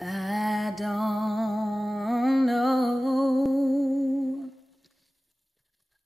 I don't know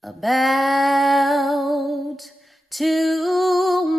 about tomorrow,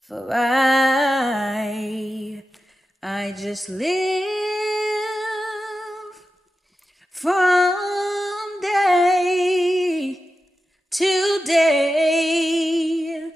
for I, I just live from day to day,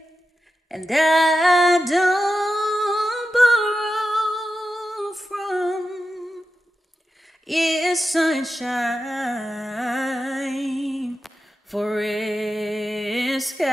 and I don't its sunshine, for its skies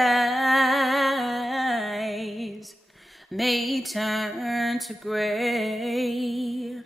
may turn to gray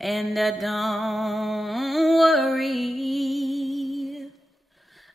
and I don't worry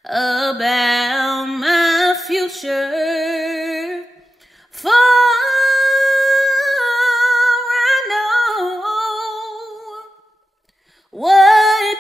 about my future.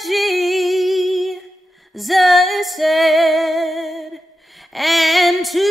Jesus said, and today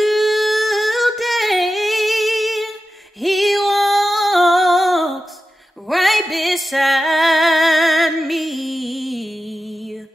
He walks right beside me,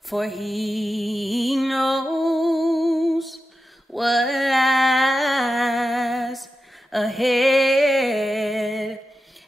for he knows what lies ahead,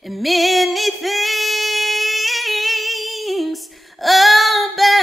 and many about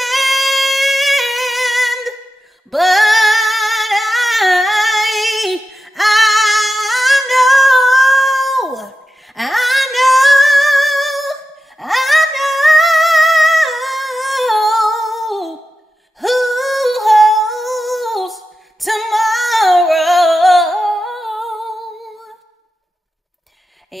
And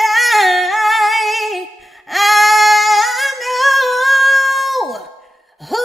I, I know who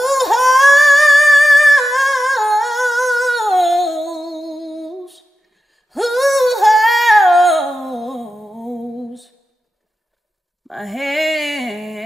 holds, who holds my hand.